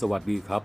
สวัสดีครับ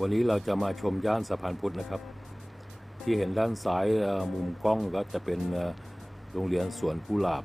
วันนี้เราจะมาชมย่านสะพานพุทธนะครับ ที่เห็นด้านซ้ายมุมกล้องก็จะเป็นโรงเรียนสวนกุหลาบ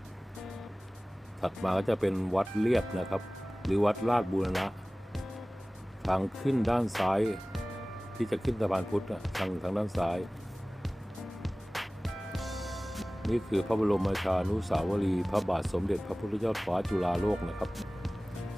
ถัดมาก็จะเป็นวัดเลียบนะครับ หรือวัดลาดบูรณะ ทางขึ้นด้านซ้ายที่จะขึ้นสะพานพุทธทางทางด้านซ้าย นี่คือพระบรมราชานุสาวรี พระบาทสมเด็จพระพุทธยอดฟ้าจุฬาโลกนะครับ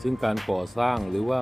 ซึ่งการก่อสร้างหรือว่า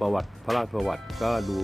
ประวัติพระราชประวัติก็ดู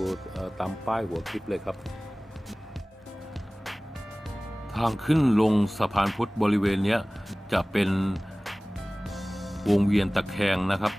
ตามป้ายหัวคลิปเลยครับ ทางขึ้นลงสะพานพุทธบริเวณนี้จะเป็นวงเวียนตะแคงนะครับ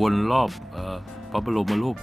วนรอบออพระบรมรูป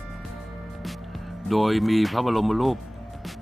โดยมีพระบรมรูป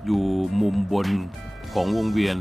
อยู่มุมบนของวงเวียน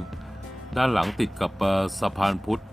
ด้านหลังติดกับสะพานพุทธ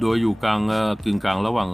โดยอยู่กลางกึ่งกลางระหว่าง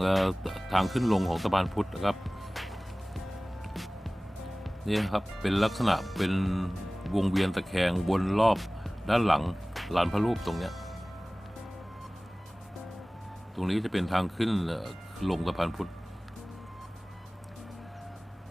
ทางขึ้นลงของสะพานพุทธนะครับนี่ครับเป็นลักษณะเป็นวงเวียนตะแคงวนรอบด้านหลังลานพระรูปตรงเนี้ยตรงนี้จะเป็นทางขึ้นลงสะพานพุทธ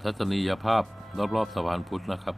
ทัศนียภาพรอบๆสะพานพุทธนะครับ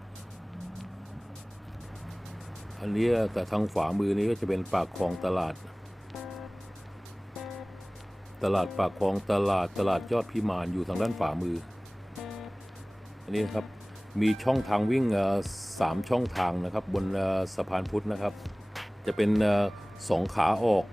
อันนี้แต่ทางขวามือนี้ก็จะเป็นปากคลองตลาด ตลาดปากคลองตลาดตลาดยอดพิมานอยู่ทางด้านขวามือ อันนี้ครับมีช่องทางวิ่งสามช่องทางนะครับ บนสะพานพุทธนะครับ จะเป็นสองขาออก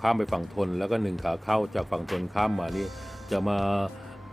ข้ามไปฝั่งทน แล้วก็หนึ่งขาเข้าจากฝั่งทนข้ามมานี่จะมา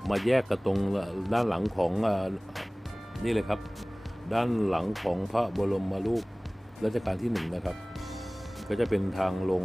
มาแยกกันตรงด้านหลังของนี่เลยครับ ด้านหลังของพระบรมรูปรัชกาลที่หนึ่งนะครับ ก็จะเป็นทางลง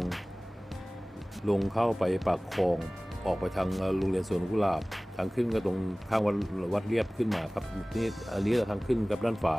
ลงเข้าไปปากคลองออกไปทางโรงเรียนสวนกุหลาบ ทางขึ้นก็ตรงข้างวัดวัดเรียบขึ้นมาครับนี่อันนี้ทางขึ้นกับด้านฝา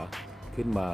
ขึ้นมา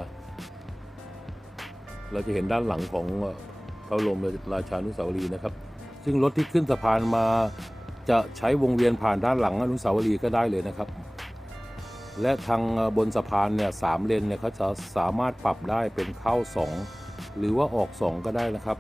เราจะเห็นด้านหลังของพระบรมราชานุสาวรีย์นะครับ ซึ่งรถที่ขึ้นสะพานมาจะใช้วงเวียนผ่านด้านหลังอนุสาวรีย์ก็ได้เลยนะครับ และทางบนสะพานเนี่ยสามเลนเนี่ยเขาจะสามารถปรับได้เป็นเข้าสองหรือว่าออกสองก็ได้นะครับ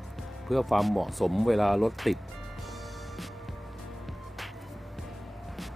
พื่อความเหมาะสมเวลารถติด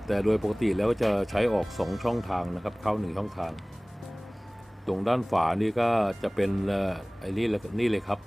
แต่โดยปกติแล้วจะใช้ออก 2 ช่องทางนะครับ เข้า 1 ช่องทาง ตรงด้านฝานี่ก็จะเป็นไอ้นี่เลยนี่เลยครับ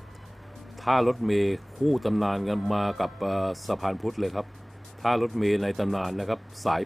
ท่ารถเมย์คู่ตำนานกันมากับสะพานพุทธเลยครับท่ารถเมย์ในตำนานนะครับสาย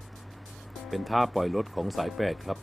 8 เป็นท่าปล่อยรถของสาย 8 ครับ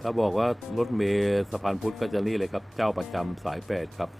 ถ้าบอกว่ารถเมย์สะพานพุทธก็จะนี่เลยครับ เจ้าประจำสาย 8 ครับ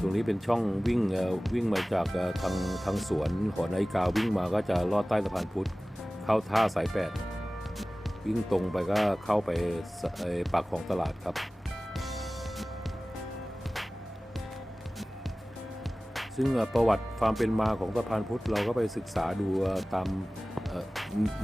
ตรงนี้เป็นช่องวิ่งวิ่งมาจากทางทางสวนหอนาฬิกาวิ่งมาก็จะลอดใต้สะพานพุทธเข้าท่าสายแปดวิ่งตรงไปก็เข้าไปปากของตลาดครับ ซึ่งประวัติความเป็นมาของสะพานพุทธเราก็ไปศึกษาดูตาม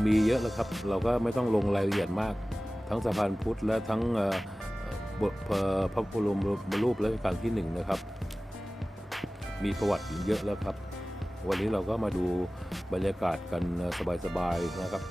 มีเยอะแล้วครับ เราก็ไม่ต้องลงรายละเอียดมาก ทั้งสะพานพุทธและทั้งบทพระบรมรูปรัชกาลที่หนึ่งนะครับ มีประวัติเยอะแล้วครับ วันนี้เราก็มาดูบรรยากาศกันสบายๆนะครับ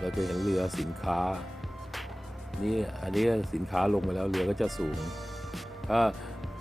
เราจะเห็นเรือสินค้า นี่อันนี้สินค้าลงไปแล้วเรือก็จะสูง ถ้า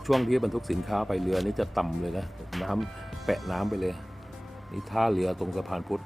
ช่วงที่บรรทุกสินค้าไปเรือนี่จะต่ำเลยนะน้ำแปะน้ำไปเลย นี่ท่าเรือตรงสะพานพุทธ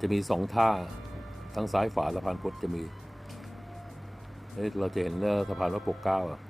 จะมีสองท่าทั้งซ้ายฝาสะพานพุทธจะมีเอ้ยเราจะเห็นเรือสะพานพระปกเก้าอะ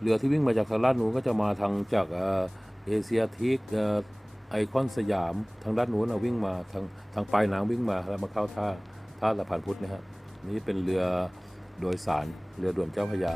เรือที่วิ่งมาจากทางด้านนู้นก็จะมาทางจากเอเชียทิกไอคอนสยามทางด้านนู้นเอาวิ่งมาทางทางปลายน้ำวิ่งมาแล้วมาเข้าท่าท่าสะพานพุทธนะฮะนี่เป็นเรือโดยสารเรือด่วนเจ้าพระยา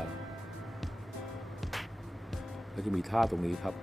ก็จะมีท่าตรงนี้ครับ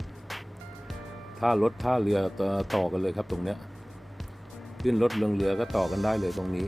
ท่ารถท่าเรือต่อต่อกันเลยครับตรงเนี้ยขึ้นรถเรือเรือก็ต่อกันได้เลยตรงนี้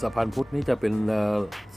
สะพานพุทธนี่จะเป็น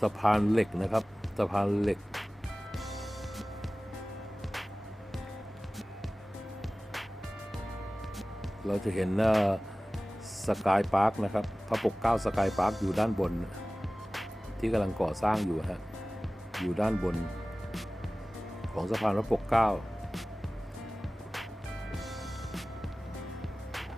สะพานเหล็กนะครับ สะพานเหล็ก เราจะเห็นสกายพาร์คนะครับพระปกเก้าสกายพาร์คอยู่ด้านบน ที่กำลังก่อสร้างอยู่ฮะอยู่ด้านบน ของสะพานพระปกเก้า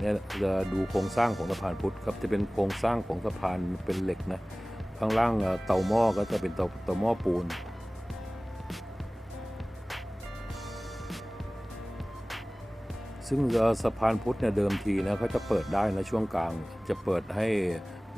เนี่ยจะดูโครงสร้างของสะพานพุทธครับจะเป็นโครงสร้างของสะพานเป็นเหล็กนะข้างล่างเตาหม้อก็จะเป็นเตาเตาหม้อปูนซึ่งสะพานพุทธเนี่ยเดิมทีนะเขาจะเปิดได้นะช่วงกลาง จะเปิดให้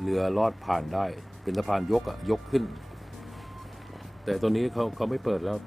เรือลอดผ่านได้ เป็นสะพานยกอะยกขึ้น แต่ตอนนี้เขาเขาไม่เปิดแล้ว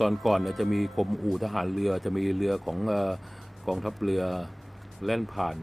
ตอนก่อนเนี่ยจะมีกรมอู่ทหารเรือจะมีเรือของกองทัพเรือ แล่นผ่าน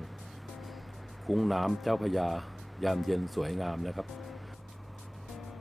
คุ้งน้ำเจ้าพยายามเย็นสวยงามนะครับ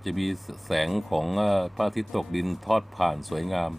จะมีแสงของพระอาทิตย์ตกดินทอดผ่านสวยงาม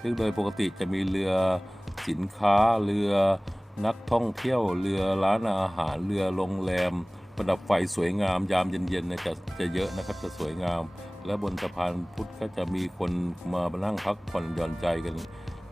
ซึ่งโดยปกติจะมีเรือสินค้าเรือนักท่องเที่ยวเรือร้านอาหารเรือโรงแรม ประดับไฟสวยงามยามเย็นๆเนี่ยจะจะเยอะนะครับจะสวยงาม และบนสะพานพุทธก็จะมีคนมานั่งพักผ่อนหย่อนใจกัน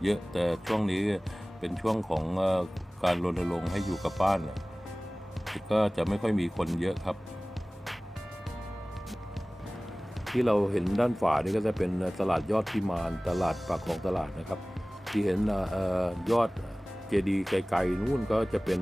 เยอะแต่ช่วงนี้เป็นช่วงของ การรณรงค์ให้อยู่กับบ้านน่ะก็จะไม่ค่อยมีคนเยอะครับ ที่เราเห็นด้านฝานี่ก็จะเป็นตลาดยอดพิมานตลาดปากของตลาดนะครับ ที่เห็นออยอดเจดีย์ไกลๆนู่นก็จะเป็น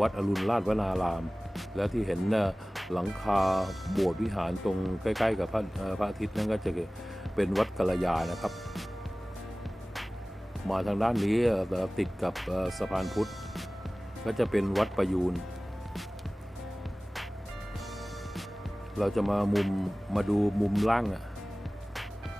วัดอรุณราชวนาราม และที่เห็นหลังคาโบสถ์วิหารตรงใกล้ ๆ กับพระเอ่อพระอาทิตย์นั่นก็จะเป็นวัดกัลยานะครับ มาทางด้านนี้ติดกับสะพานพุทธ ก็จะเป็นวัดประยูน เราจะมามุมมาดูมุมล่าง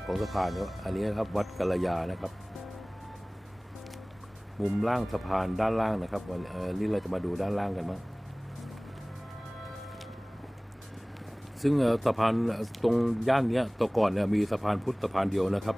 ของสะพานเนี่ยอันนี้ครับวัดกัลยานะครับ มุมล่างสะพานด้านล่างนะครับวันนี่เราจะมาดูด้านล่างกันบ้างซึ่งสะพานตรงย่านนี้ตัวก่อนเนี่ยมีสะพานพุทธสะพานเดียวนะครับ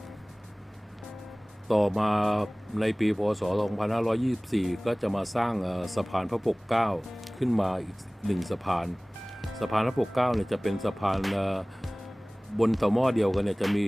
ต่อมาในปีพศ 2524 ก็จะมาสร้างสะพานพระปกเกล้าขึ้นมาอีกหนึ่งสะพาน สะพานพระปกเกล้าเนี่ยจะเป็นสะพานบนต่อหม้อเดียวกันเนี่ยจะมี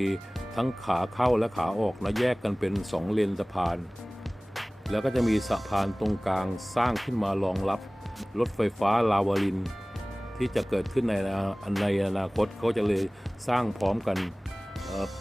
ทั้งขาเข้าและขาออกนะแยกกันเป็นสองเลนสะพาน แล้วก็จะมีสะพานตรงกลางสร้างขึ้นมารองรับรถไฟฟ้าลาวาริน ที่จะเกิดขึ้นในในอนาคตเขาจะเลยสร้างพร้อมกัน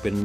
เป็น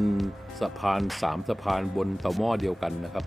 สะพานสามสะพานบนเตาหม้อเดียวกันนะครับ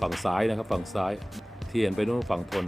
ฝั่งซ้ายนะครับฝั่งซ้ายที่เห็นไปนู้นฝั่งทน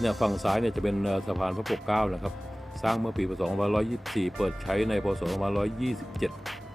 เนี่ยฝั่งซ้ายเนี่ยจะเป็นสะพานพระปกเกล้านะครับ สร้างเมื่อปีพศ2524 เปิดใช้ในพศ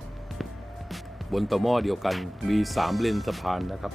2527 บนเตาหม้อเดียวกันมี 3 เลนสะพานนะครับ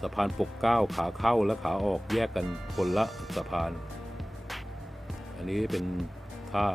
สะพานปกเกล้าขาเข้าและขาออกแยกกันคนละสะพาน อันนี้เป็นท่า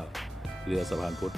เรือสะพานพุทธ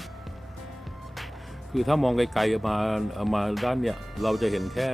คือถ้ามองไกลๆมามาด้านเนี่ยเราจะเห็นแค่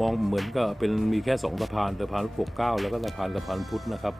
มองเหมือนกับเป็นมีแค่สองสะพานสะพานปกเก้าแล้วก็สะพานสะพานพุทธนะครับ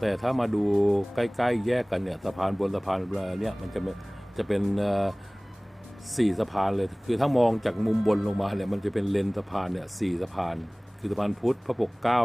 แต่ถ้ามาดูใกล้ๆแยกกันเนี่ยสะพานบนสะพานเนี่ยมันจะเป็นจะเป็นสี่สะพานเลย คือถ้ามองจากมุมบนลงมาเนี่ยมันจะเป็นเลนสะพานเนี่ยสี่สะพาน คือสะพานพุทธพระปกเก้า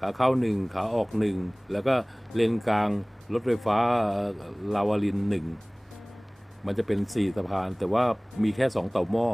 ขาเข้าหนึ่งขาออกหนึ่งแล้วก็เลนกลางรถไฟฟ้าลาวารินหนึ่ง มันจะเป็นสี่สะพาน แต่ว่ามีแค่สองเต่าหม้อ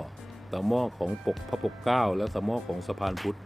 เต่าหม้อของปกพระปกเก้าและเต่าหม้อของสะพานพุทธ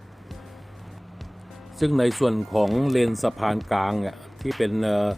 ซึ่งในส่วนของเลนสะพานกลางอะที่เป็นออ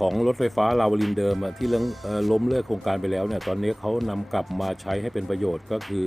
ของรถไฟฟ้าลาวารินเดิมอะที่เรื่องออล้มเลิกโครงการไปแล้วเนี่ยตอนนี้เขานำกลับมาใช้ให้เป็นประโยชน์ก็คือ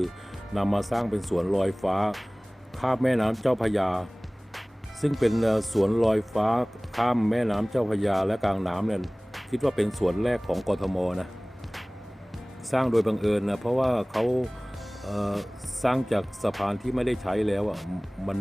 นำมาสร้างเป็นสวนลอยฟ้าข้ามแม่น้ำเจ้าพยา ซึ่งเป็นสวนลอยฟ้าข้ามแม่น้ำเจ้าพยาและกลางน้ำเนี่ยคิดว่าเป็นสวนแรกของกทมนะ สร้างโดยบังเอิญนะเพราะว่าเขาเสร้างจากสะพานที่ไม่ได้ใช้แล้วอะมัน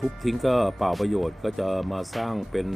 ทุบทิ้งก็เปล่าประโยชน์ก็จะมาสร้างเป็น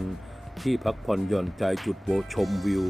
ที่พักผ่อนหย่อนใจจุดโบชมวิว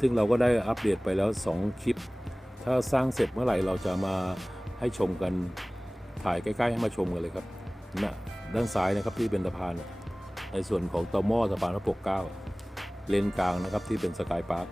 ซึ่งเราก็ได้อัปเดตไปแล้ว 2 คลิป ถ้าสร้างเสร็จเมื่อไหร่เราจะมาให้ชมกันถ่ายใกล้ๆให้มาชมกันเลยครับนะด้านซ้ายนะครับที่เป็นสะพาน ในส่วนของตอหม้อสะพานพระปกเก้าเลนกลางนะครับที่เป็นสกายพาร์ค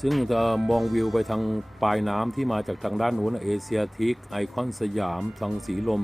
ซึ่งจะมองวิวไปทางปลายน้ำที่มาจากทางด้านนู้นนะเอเชียทิกไอคอนสยาม ทางสีลม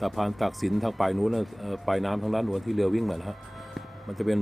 สะพานตากสินทางปลายนู้นนะเออปลายน้ำทางด้านนู้นที่เรือวิ่งมานะฮะมันจะเป็น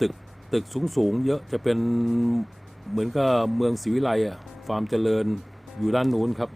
ตึกตึกสูงสูงๆเยอะจะเป็นเหมือนกับเมืองศรีวิไลอะฟาร์มเจริญอยู่ด้านนู้นครับ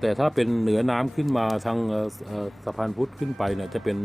แต่ถ้าเป็นเหนือน้ำขึ้นมาทางสะพานพุทธขึ้นไปเนี่ยจะเป็น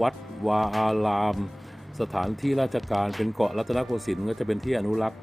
วัดวาอาราม สถานที่ราชการเป็นเกาะรัตนโกสินทร์ก็จะเป็นที่อนุรักษ์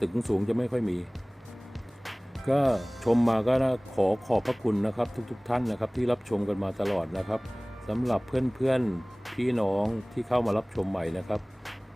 ตึกสูงจะไม่ค่อยมี ก็ชมมาก็นะขอขอบพระคุณนะครับ ทุกๆทท่านนะครับ ที่รับชมกันมาตลอดนะครับสำหรับเพื่อนๆพี่น้องที่เข้ามารับชมใหม่นะครับ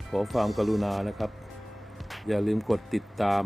ขอความกรุณานะครับ อย่าลืมกดติดตาม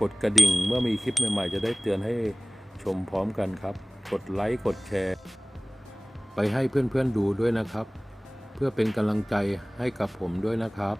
กดกระดิ่งเมื่อมีคลิปใหม่ๆ จะได้เตือนให้ชมพร้อมกันครับ กดไลค์กดแชร์ ไปให้เพื่อนๆดูด้วยนะครับ พื่อเป็นกำลังใจให้กับผมด้วยนะครับ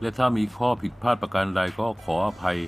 และถ้ามีข้อผิดพลาดประการใดก็ขออภัย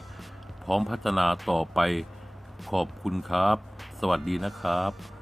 พร้อมพัฒนาต่อไปขอบคุณครับ สวัสดีนะครับ